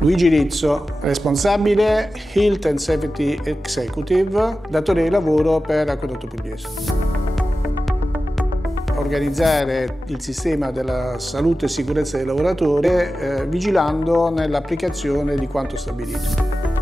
Luigi Rizzo, responsabile Health and Safety Executive, datore di lavoro per Acquedotto Pugliese. Organizzare il sistema della salute e sicurezza dei lavoratori eh, vigilando nell'applicazione di quanto stabilito.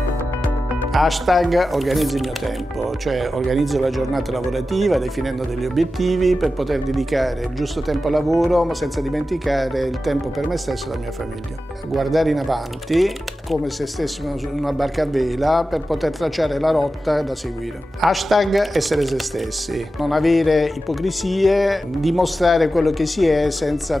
Hashtag organizzo il mio tempo, cioè organizzo la giornata lavorativa definendo degli obiettivi per poter dedicare il giusto tempo al lavoro ma senza dimenticare il tempo per me stesso e la mia famiglia. Guardare in avanti come se stessimo su una barca a vela per poter tracciare la rotta da seguire. Hashtag essere se stessi, non avere ipocrisie, dimostrare quello che si è senza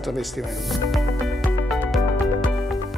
travestimento.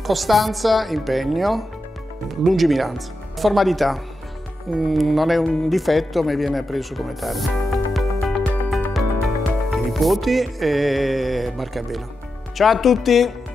Costanza, impegno, lungimiranza. Formalità, mm, non è un difetto ma viene preso come tale. I nipoti e Marca Vela. Ciao a tutti!